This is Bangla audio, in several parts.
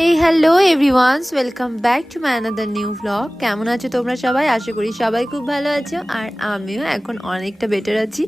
Hey hello everyone's welcome back to my another new vlog কেমন আছো তোমরা সবাই? আশা করি সবাই খুব ভালো আছো, আর আমিও এখন অনেকটা বেটার আছি।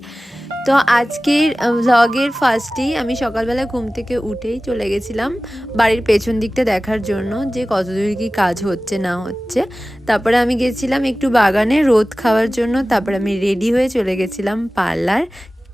তো আজকের ভ্লগের ফার্স্টেই আমি সকালবেলা ঘুম থেকে উঠেই চলে গেছিলাম বাড়ির পেছন দিকটা দেখার জন্য, যে কতদূর কি কাজ হচ্ছে, না হচ্ছে। তারপরে আমি গেছিলাম একটু বাগানে, রোদ খাওয়ার জন্য। তারপরে আমি রেডি হয়ে চলে গেছিলাম পার্লার।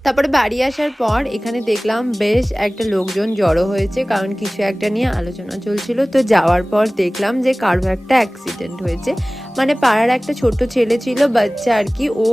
তারপরে বাড়ি আসার পর এখানে দেখলাম বেশ একটা লোকজন জড়ো হয়েছে, কারণ কিছু একটা নিয়ে আলোচনা চলছিল। তো যাওয়ার পর দেখলাম যে কারও একটা অ্যাক্সিডেন্ট হয়েছে। মানে পাড়ার একটা ছোট ছেলে ছিল, বাচ্চা আর কি। ও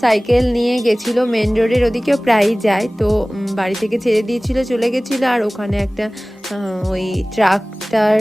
সাইকেল নিয়ে গেছিল মেন রোডের ওদিকেও প্রায়ই যায়। তো বাড়ি থেকে ছেড়ে দিয়েছিল, চলে গেছিল। আর ওখানে একটা ওই ট্রাকটার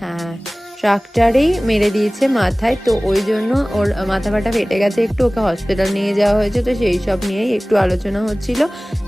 হ্যাঁ ট্রাক্টারেই মেরে দিয়েছে মাথায়। তো ওই জন্য ওর মাথা ফাটা ফেটে গেছে। একটু ওকে হসপিটাল নিয়ে যাওয়া হয়েছে। তো সেই সব নিয়েই একটু আলোচনা হচ্ছিল।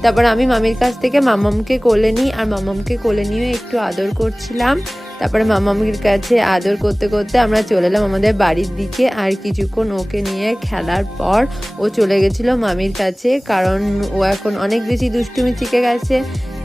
তারপর আমি মামির কাছ থেকে মামামকে কোলে নিই আর মামামকে কোলে নিয়ে একটু আদর করছিলাম। তারপরে মামামির কাছে আদর করতে করতে আমরা চলে এলাম আমাদের বাড়ির দিকে। আর কিছুক্ষণ ওকে নিয়ে খেলার পর ও চলে গেছিল মামির কাছে। কারণ ও এখন অনেক বেশি দুষ্টুমি শিখে গেছে।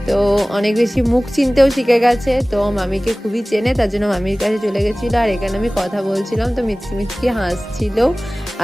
তো অনেক বেশি মুখ চিনতেও শিখে গেছে। তো মামিকে খুবই চেনে, তার জন্য মামির কাছে চলে গেছিল। আর এখানে আমি কথা বলছিলাম, তো মিচকি মিচকি হাসছিল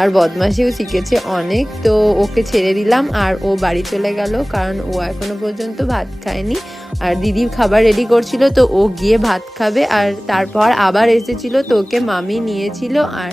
আর বদমাশিও শিখেছে অনেক। তো ওকে ছেড়ে দিলাম আর ও বাড়ি চলে গেল, কারণ ও এখনও পর্যন্ত ভাত খায়নি। আর দিদি খাবার রেডি করছিল, তো ও গিয়ে ভাত খাবে। আর তারপর আবার এসেছিল, তো ওকে মামি নিয়েছিল। আর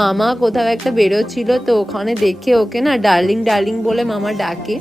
মামা কোথাও একটা বেরোচ্ছিল, তো ওখানে দেখে ওকে না, ডার্লিং ডার্লিং বলে মামা ডাকে।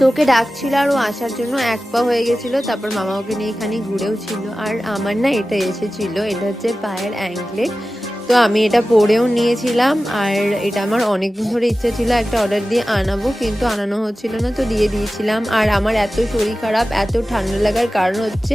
তো ওকে ডাকছিল আর ও আসার জন্য এক পা হয়ে গেছিল, তারপর মামা ওকে নিয়ে এখানে ঘুরেও ছিল। আর আমার না এটা এসেছিল, এটা হচ্ছে পায়ের অ্যাঙ্কলেট তো আমি এটা পরেও নিয়েছিলাম, আর এটা আমার অনেকদিন ধরে ইচ্ছা ছিল একটা অর্ডার দিয়ে আনাবো, কিন্তু আনানো হচ্ছিল না, তো দিয়ে দিয়েছিলাম। আর আমার এত শরীর খারাপ, এত ঠান্ডা লাগার কারণ হচ্ছে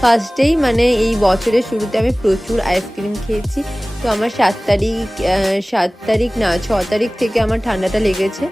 ফার্স্টেই মানে এই বছরের শুরুতে আমি প্রচুর আইসক্রিম খেয়েছি। তো আমার সাত তারিখ সাত তারিখ না, ছ তারিখ থেকে আমার ঠান্ডাটা লেগেছে।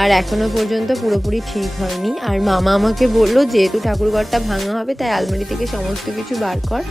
আর এখনও পর্যন্ত পুরোপুরি ঠিক হয়নি। আর মামা আমাকে বলল, যেহেতু ঠাকুরঘরটা ভাঙা হবে, তাই আলমারি থেকে সমস্ত কিছু বার কর।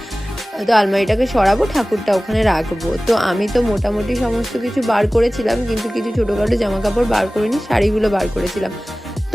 তো আলমারিটাকে সরাবো, ঠাকুরটা ওখানে রাখব। তো আমি তো মোটামুটি সমস্ত কিছু বার করেছিলাম, কিন্তু কিছু ছোটোখাটো জামা কাপড় বার করিনি, শাড়িগুলো বার করেছিলাম।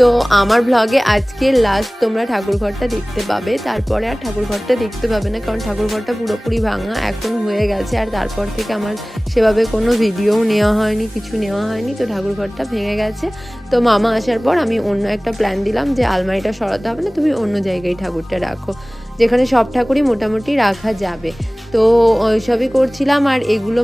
তো আমার ব্লগে আজকে লাস্ট তোমরা ঠাকুরঘরটা দেখতে পাবে। তারপরে আর ঠাকুরঘরটা দেখতে পাবে না, কারণ ঠাকুরঘরটা পুরোপুরি ভাঙা এখন হয়ে গেছে। আর তারপর থেকে আমার সেভাবে কোনো ভিডিওও নেওয়া হয়নি, কিছু নেওয়া হয়নি, তো ঠাকুরঘরটা ভেঙে গেছে। তো মামা আসার পর আমি অন্য একটা প্ল্যান দিলাম যে আলমারিটা সরাতে হবে না, তুমি অন্য জায়গায় ঠাকুরটা রাখো। যেখানে সব ঠাকুরই মোটামুটি রাখা যাবে। তো ওইসবই করছিলাম আর এগুলো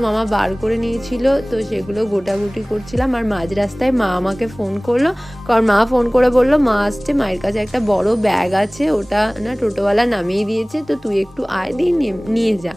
মামা বার করে নিয়েছিল, তো সেগুলো গোটাগুটি করছিলাম আর মাঝ রাস্তায় মা আমাকে ফোন করল, কারণ মা ফোন করে বলল, মা আসছে, মায়ের কাছে একটা বড় ব্যাগ আছে, ওটা না টোটোওয়ালা নামিয়ে দিয়েছে, তো তুই একটু আয়, দিয়ে নিয়ে যা।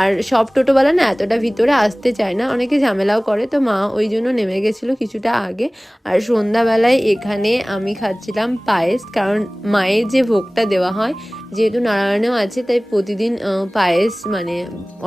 আর সব টোটোওয়ালা না এতটা ভিতরে আসতে চায় না, অনেকে ঝামেলাও করে। তো মা ওই জন্য নেমে গেছিল কিছুটা আগে। আর সন্ধ্যাবেলায় এখানে আমি খাচ্ছিলাম পায়েস, কারণ মায়ের যে ভোগটা দেওয়া হয়, যেহেতু নারায়ণেও আছে, তাই প্রতিদিন পায়েস মানে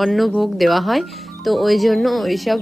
অন্ন ভোগ দেওয়া হয়। তো ওই জন্য ওইসব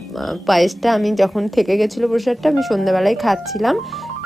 পায়েসটা আমি যখন থেকে গেছিল প্রসাদটা, আমি সন্ধ্যাবেলায় খাচ্ছিলাম।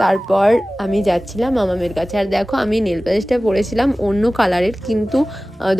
তারপর আমি যাচ্ছিলাম মামামের কাছে। আর দেখো, আমি নেল পালিশটা পরেছিলাম অন্য কালারের, কিন্তু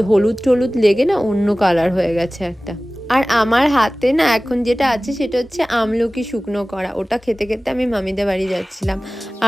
হলুদ টলুদ লেগে না অন্য কালার হয়ে গেছে একটা। আর আমার হাতে না এখন যেটা আছে, সেটা হচ্ছে আমলকি শুকনো করা ওটা খেতে খেতে আমি মামিদের বাড়ি যাচ্ছিলাম।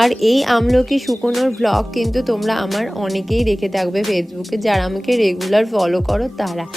আর এই আমলকি শুকনোর ভ্লগ কিন্তু তোমরা আমার অনেকেই দেখে থাকবে ফেসবুকে যারা আমাকে রেগুলার ফলো করো তারা।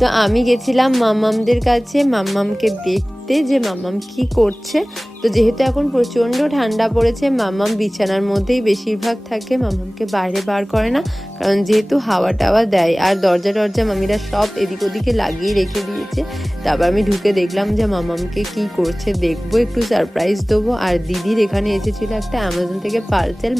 তো আমি গেছিলাম মাম্মামদের কাছে, মাম্মামকে দেখতে যে মাম্মাম কি করছে। তো যেহেতু এখন প্রচণ্ড ঠান্ডা পড়েছে, মাম্মাম বিছানার মধ্যেই বেশিরভাগ থাকে, মাম্মামকে বাইরে বার করে না। কারণ যেহেতু হাওয়া টাওয়া দেয়, আর দরজা টরজা মামিরা সব এদিক ওদিকে লাগিয়ে রেখে দিয়েছে। তারপর আমি ঢুকে দেখলাম যে মামামকে কি করছে, দেখব, একটু সারপ্রাইজ দেবো। আর দিদির এখানে এসেছিল একটা অ্যামাজন থেকে পার্সেল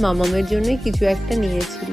মামামের জন্যই কিছু একটা নিয়েছিল।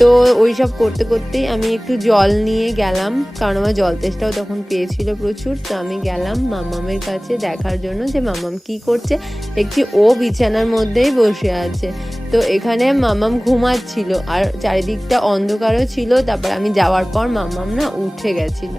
তো ওই সব করতে করতেই আমি একটু জল নিয়ে গেলাম, কারণ আমার জল তেষ্টাও তখন পেয়েছিল প্রচুর, তো আমি গেলাম মামামের কাছে দেখার জন্য যে মামাম কি করছে একটি ও বিছানার মধ্যেই বসে আছে। তো এখানে মামাম ঘুমাচ্ছিল আর চারিদিকটা অন্ধকারও ছিল, তারপর আমি যাওয়ার পর মামাম না উঠে গেছিল।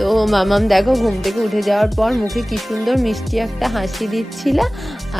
তো মামাম দেখো, ঘুম থেকে উঠে যাওয়ার পর মুখে কি সুন্দর মিষ্টি একটা হাসি দিচ্ছিল।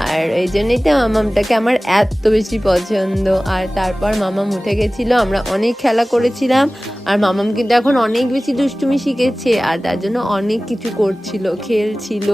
আর এই জন্যই তো মামামটাকে আমার এত বেশি পছন্দ। আর তারপর মামাম উঠে গেছিল, আমরা অনেক খেলা করেছিলাম। আর মামাম কিন্তু এখন অনেক বেশি দুষ্টুমি শিখেছে, আর তার জন্য অনেক কিছু করছিল, খেলছিল,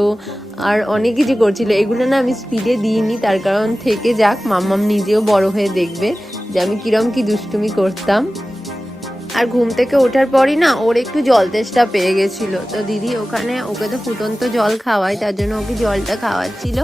আর অনেক কিছু করছিল। এগুলো না আমি স্পিডে দিইনি, তার কারণ থেকে যাক, মামাম নিজেও বড় হয়ে দেখবে যে আমি কিরম কি দুষ্টুমি করতাম। আর ঘুম থেকে ওঠার পরই না ওর একটু জল তেষ্টা পেয়ে গেছিল। তো দিদি ওখানে ওকে তো ফুটন্ত জল খাওয়ায়, তার জন্য ওকে জলটা খাওয়াচ্ছিল।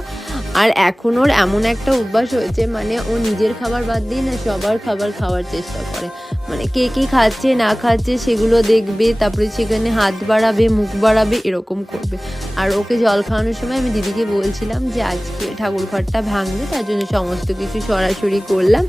আর এখন ওর এমন একটা অভ্যাস হয়েছে মানে ও নিজের খাবার বাদ দিয়ে না সবার খাবার খাওয়ার চেষ্টা করে। মানে কে কি খাচ্ছে, না খাচ্ছে সেগুলো দেখবে, তারপরে সেখানে হাত বাড়াবে, মুখ বাড়াবে, এরকম করবে। আর ওকে জল খাওয়ানোর সময় আমি দিদিকে বলছিলাম যে, আজকে ঠাকুর ঘরটা ভাঙবে, তার জন্য সমস্ত কিছু সরাসরি করলাম।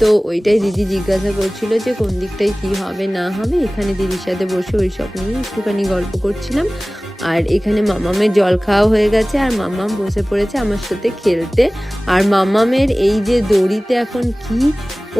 তো ওইটাই দিদি জিজ্ঞাসা করছিল যে কোন দিকটায় কি হবে, না হবে। এখানে দিদির সাথে বসে ওই সব নিয়ে একটুখানি গল্প করছিলাম। আর এখানে মামামের জল খাওয়া হয়ে গেছে, আর মামাম বসে পড়েছে আমার সাথে খেলতে। আর মামামের এই যে দড়িতে এখন কি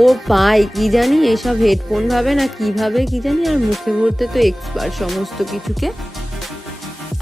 ও পায়, কি জানি, এসব হেডফোন ভাবে না কীভাবে, কি জানি, আর মুখে ভরতে তো এক্সপার্ট সমস্ত কিছুকে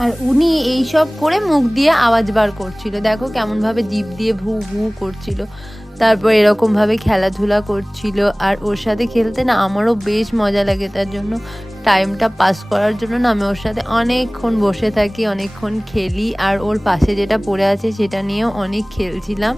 আর উনি এই সব করে মুখ দিয়ে আওয়াজ বার করছিল। দেখো কেমন ভাবে জিভ দিয়ে ভু ভু করছিল। তারপর এরকম ভাবে খেলাধুলা করছিল। আর ওর সাথে খেলতে না আমারও বেশ মজা লাগে তার জন্য। টাইমটা পাস করার জন্য না আমি ওর সাথে অনেকক্ষণ বসে থাকি, অনেকক্ষণ খেলি। আর ওর পাশে যেটা পড়ে আছে সেটা নিয়েও অনেক খেলছিলাম।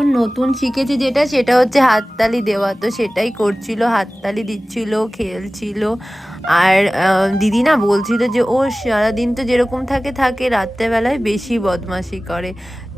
এখন নতুন শিখেছি যেটা, সেটা হচ্ছে হাততালি দেওয়া। তো সেটাই করছিল, হাততালি দিচ্ছিল, খেলছিল। আর দিদি না বলছিল যে ও সারাদিন তো যেরকম থাকে থাকে, রাত্রেবেলায় বেশি বদমাশি করে।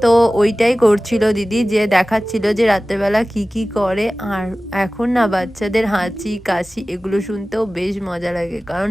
তো ওইটাই করছিল দিদি, যে দেখাচ্ছিল যে রাত্রেবেলা কি কি করে। আর এখন না বাচ্চাদের হাঁচি, কাশি এগুলো শুনতেও বেশ মজা লাগে, কারণ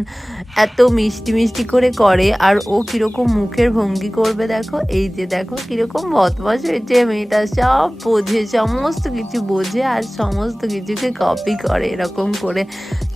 এত মিষ্টি মিষ্টি করে করে। আর ও কীরকম মুখের ভঙ্গি করবে দেখো, এই যে দেখো কীরকম বদমাস হয়েছে মেয়েটা, সব বোঝে, সমস্ত কিছু বোঝে আর সমস্ত কিছুকে কপি করে এরকম করে।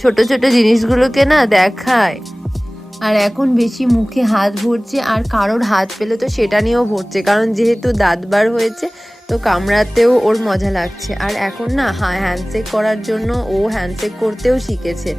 ছোট ছোট জিনিসগুলোকে না দেখায়। আর এখন বেশি মুখে হাত ভরছে আর কারোর হাত পেলে তো সেটা নিয়েও ভরছে। কারণ যেহেতু দাঁত বার হয়েছে তো কামড়াতেও ওর মজা লাগছে। আর এখন না হ্যাঁ হ্যান্ডশেক করার জন্য ও হ্যান্ডশেক করতেও শিখেছে।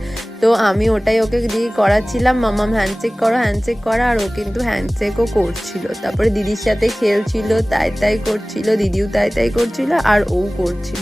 তো আমি ওটাই ওকে দিয়ে করাচ্ছিলাম মামাম হ্যান্ডশেক করো হ্যান্ডশেক করা। আর ও কিন্তু হ্যান্ডশেকও করছিল। তারপরে দিদির সাথে খেলছিল, তাই তাই করছিল, দিদিও তাই তাই করছিল, আর ও করছিল।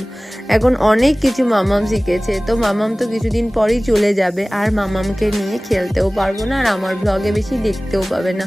এখন অনেক কিছু মামাম শিখেছে। তো মামাম তো কিছুদিন পরেই চলে যাবে। আর মামামকে নিয়ে খেলতেও পারব না, আর আমার ব্লগে বেশি দেখতেও পাবে না।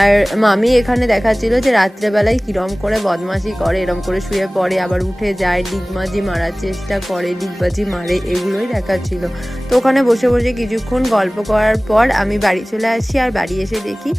আর মামি এখানে দেখাচ্ছিল যে রাত্রেবেলায় কিরম করে বদমাশি করে এরম করে শুয়ে পড়ে, আবার উঠে যায় ডিগবাজি মারার চেষ্টা করে, ডিগবাজি মারে, এগুলোই দেখাচ্ছিল তো ওখানে বসে বসে কিছুক্ষণ গল্প করার পর আমি বাড়ি চলে আসি আর বাড়ি এসে দেখি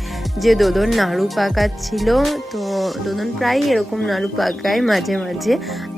যে দোদন নাড়ু পাকাচ্ছিল। তো দোদন প্রায়ই এরকম নাড়ু পাকায় মাঝে মাঝে।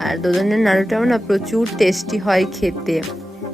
আর দোদনের নাড়ুটাও না প্রচুর টেস্টি হয় খেতে।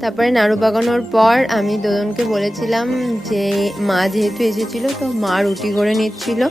তারপরে নাড়ু পাকানোর পর আমি দোদনকে বলেছিলাম যে, মা যেহেতু এসেছিল, তো মা রুটি করে নিচ্ছিল।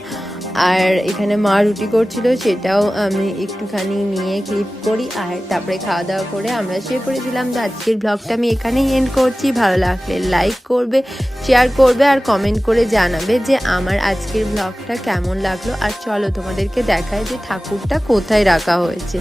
আর এখানে মা রুটি করছিল, সেটাও আমি একটুখানি নিয়ে ক্লিপ করি আর তারপরে খাওয়া দাওয়া করে আমরা শুয়ে পড়েছিলাম তো আজকের ব্লগটা আমি এখানেই এন্ড করছি। ভালো লাগলে লাইক করবে শেয়ার করবে আর কমেন্ট করে জানাবে যে আমার আজকের ব্লগটা কেমন লাগল। আর চলো তোমাদেরকে দেখায় যে ঠাকুরটা কোথায় রাখা হয়েছে।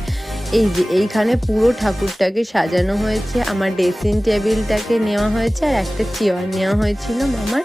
এই যে, এইখানে পুরো ঠাকুরটাকে সাজানো হয়েছে, আমার ড্রেসিং টেবিলটাকে নেওয়া হয়েছে, আর একটা চেয়ার নেওয়া হয়েছিল মামার।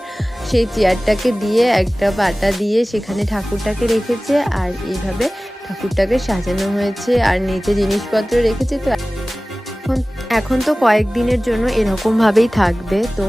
সেই চেয়ারটাকে দিয়ে একটা পাতা দিয়ে সেখানে ঠাকুরটাকে রেখেছে, আর এইভাবে ঠাকুরটাকে সাজানো হয়েছে, আর নিচে জিনিসপত্র রেখেছে। তো এখন এখন তো কয়েকদিনের জন্য এরকমভাবেই থাকবে। তো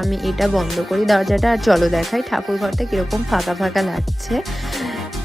আমি এটা বন্ধ করি দরজাটা, আর চলো দেখাই ঠাকুর ঘরটা কীরকম ফাঁকা ফাঁকা লাগছে।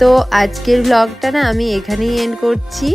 তো আজকের ব্লগটা না আমি এখানেই এন্ড করছি।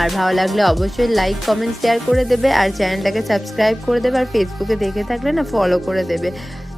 আর ভালো লাগলে অবশ্যই লাইক কমেন্ট শেয়ার করে দেবে আর চ্যানেলটাকে সাবস্ক্রাইব করে দেবে আর ফেসবুকে দেখে থাকলে না ফলো করে দেবে।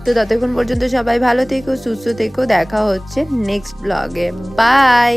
তো ততক্ষণ পর্যন্ত সবাই ভালো থেকো, সুস্থ থেকো, দেখা হচ্ছে নেক্সট ব্লগে বাই